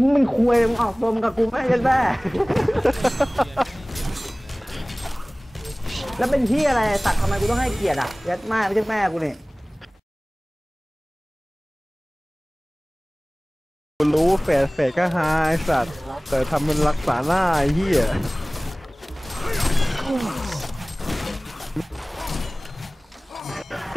มึงเป็นคุยมึงออกตัวมึงกับกูไม่ยันแม่แล้วเป็นที่อะไรสัตว์ทำไมกูต้องให้เกียรติอะยัดแม่ไม่ใช่แม่กูนี่กูรู้เฟดเฟดก็หาไอสัตว์ แต่ทำเป็นรักษาหน้าไอ้เหี้ย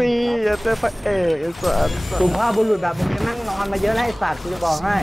นี่อย่าเจอพระเอกไอ้สัตว์ สุภาพบุรุษแบบมึงจะนั่งนอนมาเยอะแล้วไอ้สัตว์กูจะบอกให้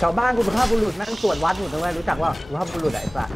ชาวบ้านกูสุภาพบุรุษนั่งตรวจวัดอยู่นะเว้ยรู้จักว่าสุภาพบุรุษอะไอ้สัตว์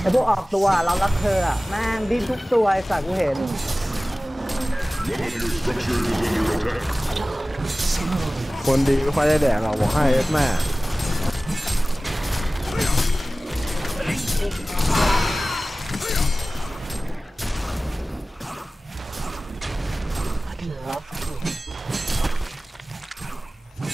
ไอ้พวกออกตัวเรารักเธออะแม่งดิ้นทุกตัวไอ้สัตว์กูเห็น คนดีก็ค่อยได้แดกเราบอกให้เอ็ดแม่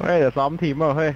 เฮ้ยเดี๋ยวซ้อมทีมเปล่าเฮ้ย